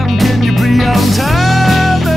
time? Can you be on time?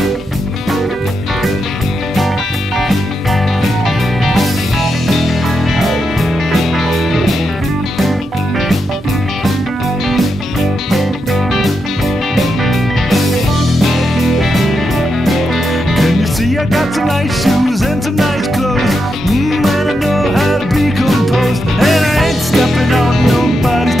I got some nice shoes and some nice clothes. Mmm, and I know how to be composed. And I ain't stepping nobody's.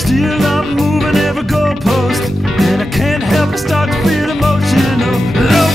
Still, And I can't help but start to feel emotional.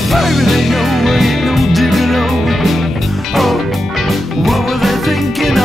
Baby, no Oh, what were they thinking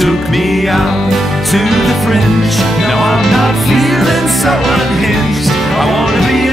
took me out to the fringe. Now I'm not feeling so unhinged. I wanna be